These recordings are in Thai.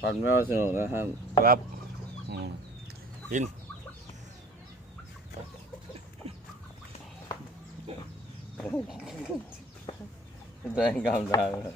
ฟันไม่ว่าสนุกนะครับ ครับอืมกินได้กำลังนะ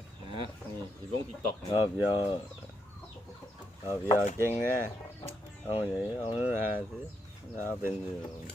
นี่สิลงติ๊กต็อก hợp giờ hợp giờ kinh đấy ông vậy ông nói ra chứ ra bên giường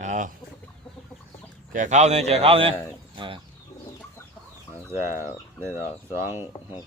เอาแก่ข้าวเนี่ยแก่ข้าวเนี่ยอ่า ra đây là xoắn một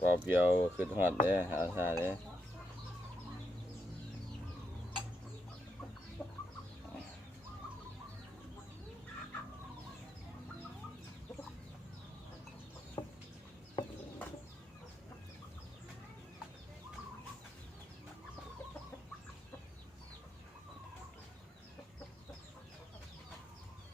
ก็เปียวขึ้นหอดเด้อาชาเด้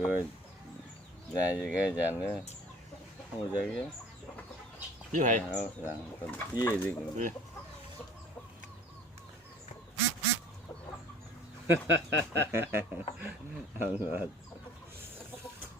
rồi dài gì cái dài nữa. Không dài cái chứ hay. Dạ, không dài còn chia gì cũng được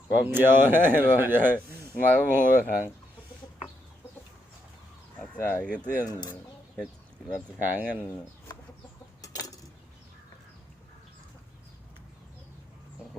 bọc vô bọc vô. Mà có mua được hàng trời cái tiền cái mặt hàng anh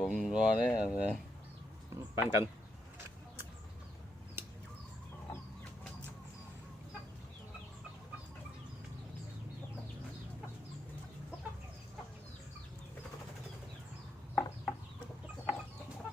ผมรอได้อะไรปันกัน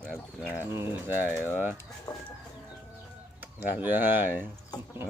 รับนะใช่วะรับจะให้ไ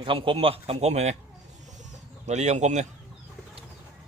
มีคำคมป่ะคำคมเห็นไหมบริคำคมเนี่ย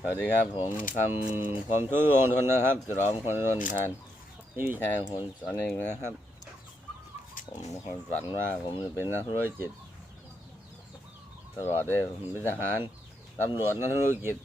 สวัสดีครับ ผมคำความทุกข์ของทนนะครับจรอมคนรนทานนี่พี่ชายผมสอนเองนะครับ ผมคนฝันว่าผมจะเป็นนักธุรกิจ ตลอดเลยผมเป็นทหารตำรวจนักธุรกิจ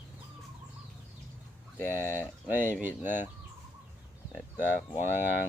แต่ไม่ผิดนะแต่จากมองงาน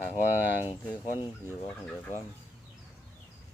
หากว่างานคือคนอยู่ว่าผมเดือดร้อน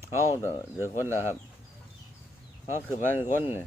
เขาเดือดร้อนแล้วครับเขาคือบ้านคนเนี่ย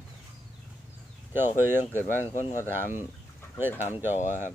เจ้าเคยยังเกิดบ้านคนเขาถามเคยถามเจ้าอครับ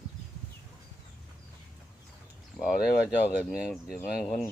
บอกได้ว่าเจ้าเกิดเมียเกิดบ้านคน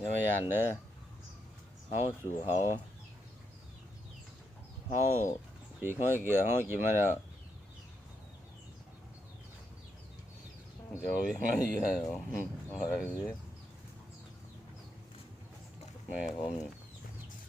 ยังไม่ยานเด้อเขาสู่เขาเขาปีกห้อยเกี่ยวเขากินมาแล้วเจ้ายังไม่อยู่ให้หรออะไรสิ แม่ผม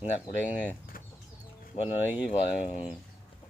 นักเลงเนี่ยบนอะไรยี่บอด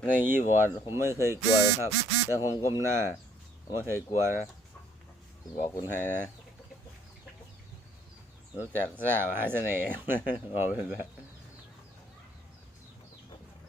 ในยี่บอดผมไม่เคยกลัวนะครับ แต่ผมก้มหน้าไม่เคยกลัวนะบอกคุณให้นะ รู้จักทราบมหาเสน่ห์บอกเป็นแบบ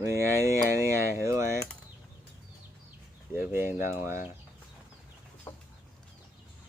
นี่ไงนี่ไงนี่ไงรู้ไหมเสียงเพลงดังมา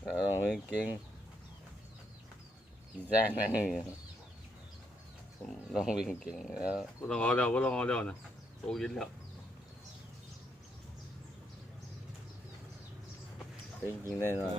เราลองเพลงเก่งกีตาร์นั่งอยู่ ผมร้องเพลงเก่งแล้วก็ต้องเอาเดียวก็ต้องเอาเดียวนะโตเย็นแล้วจริงๆได้หน่อย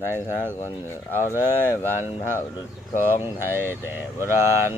ได้ซะก่อนเถอะเอาเลยบานพระดุจของไทยแต่โบราณ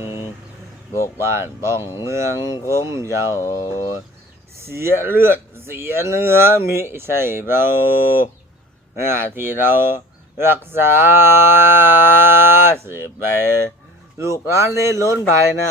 บกบ้านป้องเมืองคมเจ้าเสียเลือดเสียเนื้อมิใช่เบาหน้าที่เรารักษาสืบไป ลูกหลานเล่นล้นภายหน้า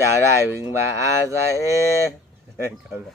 จะได้พึงมาอาศัยกำลั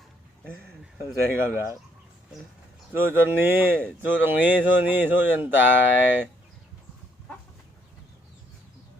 งใช่กำลังสู้จนนี้สู้ตรงนี้สู้นี้สู้จนตาย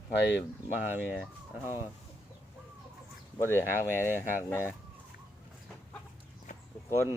ใครมาเมียเอ้าบ่ได้หักแม่ได้หักแม่ทุกคน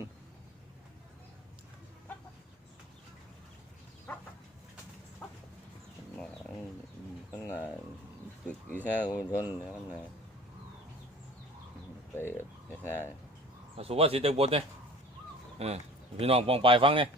มันน่ะ ตึกอีชาคนทนเนี่ยมันน่ะไปกับอีชามาสุภาษิตจากบทเนี่ยเออพี่น้องปองไปายฟังเนี่ย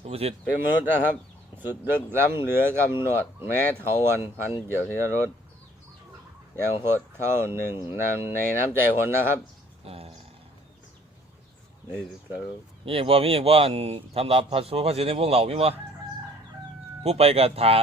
สุภาษิตเป็นมนุษย์นะครับ สุดลึกล้ำเหลือกำหนด แม้เถาวันพันเกี่ยวที่รถยังโคตรเท่าหนึ่งนำในน้ำใจคนนะครับอ่านี่ครับมีอีกบ่มีอีกบ่อันสำหรับพระสุภาษิตในพวกเรามีบ่ผู้ไปกับถา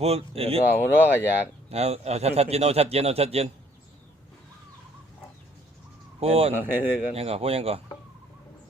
ผู้อีเดี๋ยวกนิดก็ผมร้องก็อยากเอาเอาชัดชัดเจนเอาชัดเจนเอาชัดเจนผู้ให้ดูกันยังก่อนผู้ยังก่อน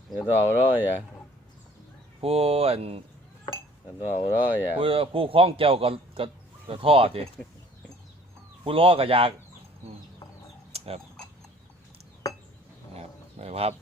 เดี๋ยวก็ร้องก็อยากผู้อันเดี๋ยวก็ร้องก็อยากผู้ผู้คล้องแก้วกับกับกับท่อทีผู้ล้อกับยากอืมครับครับไม่ครับ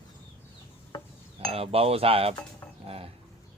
เอาเบาซ่าครับอ่า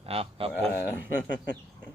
เอาครับผมอ่านี่เลยก็เลยต้อ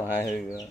งให้ดูกัน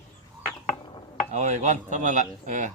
เอาไว้ก่อนเท่านั้นละเออ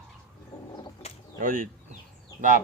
เดี๋ยวดิดา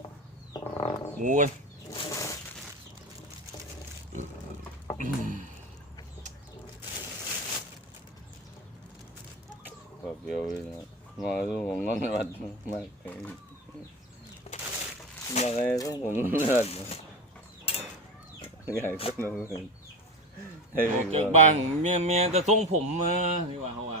บหมูกันก็เดียวเลยนะมาดูผมนอนวัดมากเลยมาเลยต้องผมนอนวัดอยากก็นอนให้ดูโอเคกันบ้างเมียเมียจะทรงผมมานี่ว่าเขาว่า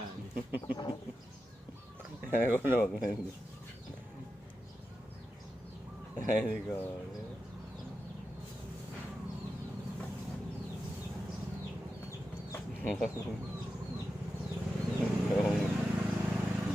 ให้ก็นอนเลยให้ดูกัน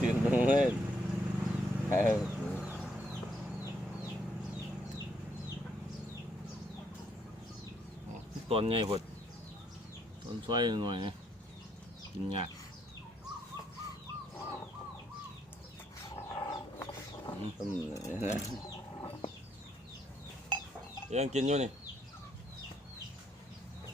Chuyện đúng hết Hay ตอนใหญ่พดต้นซอยหน่อยไงกินยาก Tâm này ยังกินอยู่นี่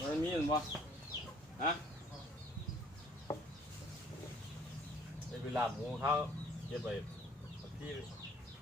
มันมีหรือเปล่าฮะได้เวลาหมูเขาเก็บไปที่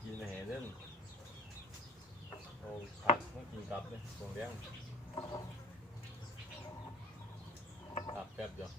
กินในแห่เล่นเอาผักมากินกับเนี่ยตรง เลี้ยงตักแป๊บเดียว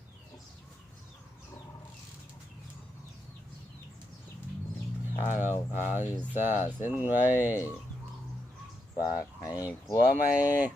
Khá đầu khá thì xa xin vay Phạt hay của mày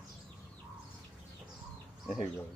Đây rồi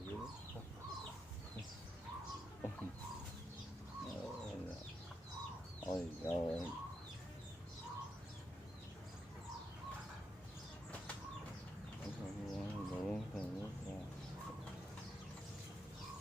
Ôi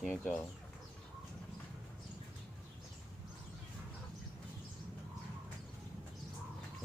Here you go.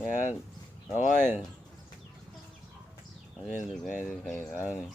Yeah, rồi. Rồi được nghe được thầy sao này.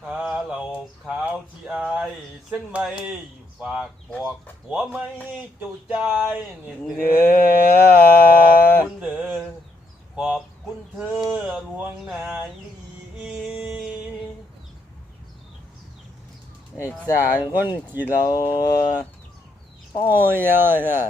Hello, khảo chị ai xin mày ขาวที่อายเส้นไม่ฝากบอกหัวไม่จุใจเนี่ยเด้อขอบ yeah คุณเด้อขอบคุณเธอลวงหนาอีไอ้สารคนขี่เราโอ้ยเยอะใช่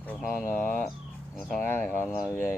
เขาเนาะเขางานเขาเนาะเรีย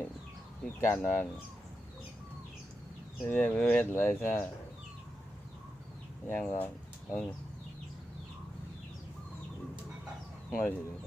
ที่การนั่นเรียกเวทเลยใช่ยังเราต้อง ไม่ถึงค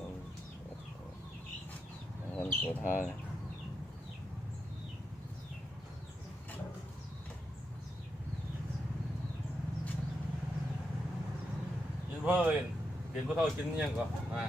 นปวดท้องกินเพื่อเล่นกินเพื่อเท่ากินยังก่อนมา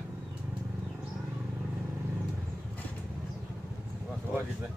ว่าตัวดิบเลย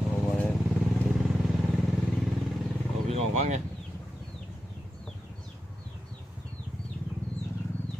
โอ้ย เอาพี่น้องฟังไง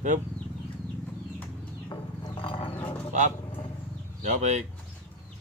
ปึ๊บปั๊บเดี๋ยวไป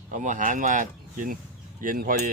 เอาอาหารมากินเย็นพอดี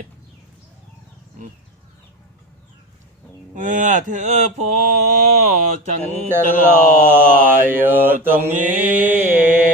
เมื่อเธอพอฉันฉันจะจะรรอออยู่ตรงนี้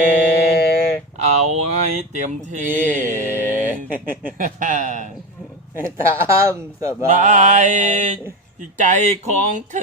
เอาให้เต็มที่ให้ตามสบาบายยใจของเธ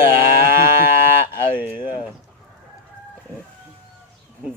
เอ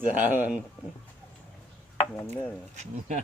Sağın. Ben de mi?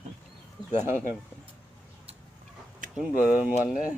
Sağın. Kun bölüm anne.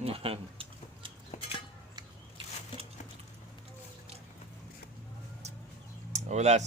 Hola,